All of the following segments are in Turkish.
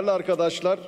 Değerli arkadaşlar,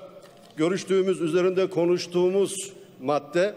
görüştüğümüz üzerinde konuştuğumuz madde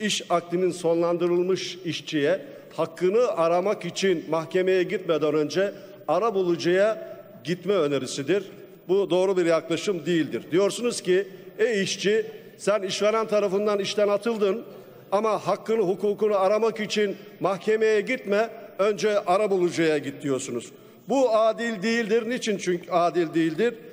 iş akdinin sonlandırılmış işçiye hakkını aramak için mahkemeye gitmeden önce ara bulucuya gitme önerisidir. Bu doğru bir yaklaşım değildir. Diyorsunuz ki ey işçi sen işveren tarafından işten atıldın ama hakkını hukukunu aramak için mahkemeye gitme önce ara bulucuya git diyorsunuz. Bu adil değildir. Niçin çünkü adil değildir?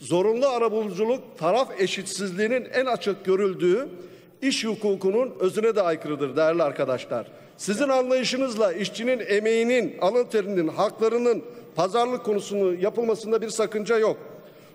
Zorunlu arabuluculuk taraf eşitsizliğinin en açık görüldüğü iş hukukunun özüne de aykırıdır değerli arkadaşlar. Sizin anlayışınızla işçinin emeğinin, alın terinin, haklarının pazarlık konusunu yapılmasında bir sakınca yok.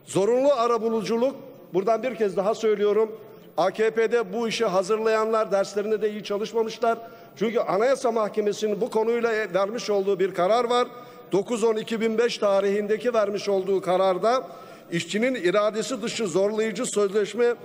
Zorunlu arabuluculuk, buradan bir kez daha söylüyorum, AKP'de bu işi hazırlayanlar derslerinde de iyi çalışmamışlar. Çünkü Anayasa Mahkemesi'nin bu konuyla vermiş olduğu bir karar var. 9-10-2005 tarihindeki vermiş olduğu kararda işçinin iradesi dışı zorlayıcı sözleşme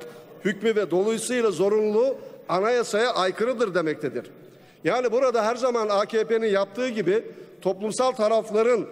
hükmü ve dolayısıyla zorunluluğu anayasaya aykırıdır demektedir. Yani burada her zaman AKP'nin yaptığı gibi toplumsal tarafların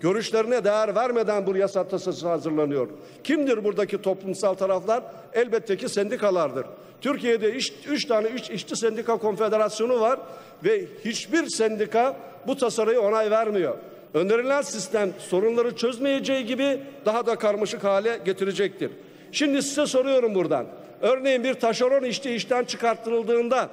görüşlerine değer vermeden bu yasa tasası hazırlanıyor. Kimdir buradaki toplumsal taraflar? Elbette ki sendikalardır. Türkiye'de iş, üç tane üç işçi sendika konfederasyonu var ve hiçbir sendika bu tasarıyı onay vermiyor. Önerilen sistem sorunları çözmeyeceği gibi daha da karmaşık hale getirecektir. Şimdi size soruyorum buradan. Örneğin bir taşeron işçi işten çıkarttırıldığında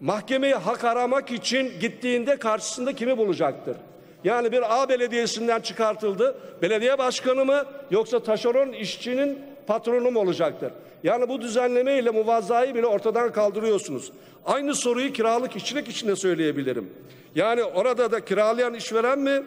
mahkemeye hak aramak için gittiğinde karşısında kimi bulacaktır? Yani bir A belediyesinden çıkartıldı. Belediye başkanı mı yoksa taşeron işçinin patronu mu olacaktır? Yani bu düzenleme muvazzayı bile ortadan kaldırıyorsunuz. Aynı soruyu kiralık işçilik içinde söyleyebilirim. Yani orada da kiralayan işveren mi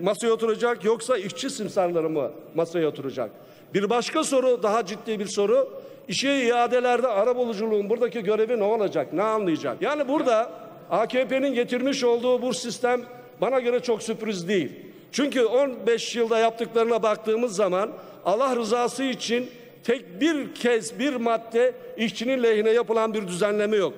masaya oturacak yoksa işçi simsarları mı masaya oturacak? Bir başka soru daha ciddi bir soru. İşe iadelerde arabuluculuğun buradaki görevi ne olacak? Ne anlayacak? Yani burada AKP'nin getirmiş olduğu bu sistem bana göre çok sürpriz değil. Çünkü 15 yılda yaptıklarına baktığımız zaman Allah rızası için tek bir kez bir madde işçinin lehine yapılan bir düzenleme yok.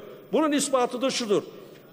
Bunun ispatı da şudur.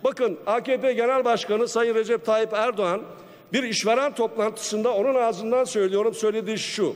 Bakın AKP Genel Başkanı Sayın Recep Tayyip Erdoğan bir işveren toplantısında onun ağzından söylüyorum söylediği şu.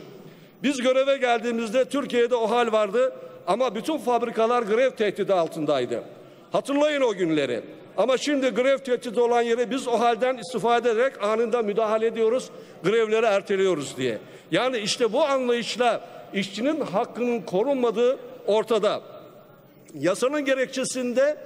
Biz göreve geldiğimizde Türkiye'de o hal vardı ama bütün fabrikalar grev tehdidi altındaydı. Hatırlayın o günleri. Ama şimdi grev tehdidi olan yere biz o halden istifade ederek anında müdahale ediyoruz, grevleri erteliyoruz diye. Yani işte bu anlayışla işçinin hakkının korunmadığı ortada. Yasanın gerekçesinde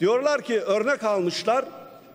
diyorlar ki örnek almışlar.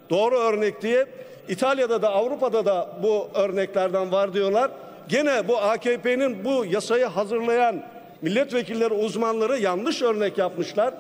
Doğru örnek diye. İtalya'da da Avrupa'da da bu örneklerden var diyorlar. Gene bu AKP'nin bu yasayı hazırlayan milletvekilleri, uzmanları yanlış örnek yapmışlar.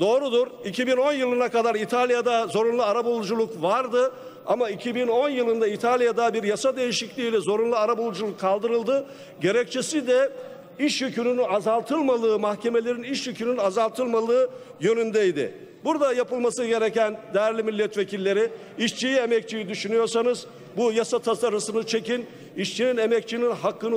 Doğrudur. 2010 yılına kadar İtalya'da zorunlu arabuluculuk vardı. Ama 2010 yılında İtalya'da bir yasa değişikliğiyle zorunlu arabuluculuk kaldırıldı. Gerekçesi de iş yükünün azaltılmalığı, mahkemelerin iş yükünün azaltılmalığı yönündeydi. Burada yapılması gereken değerli milletvekilleri, işçiyi, emekçiyi düşünüyorsanız bu yasa tasarısını çekin, işçinin, emekçinin hakkını,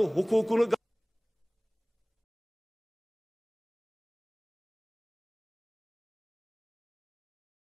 hukukunu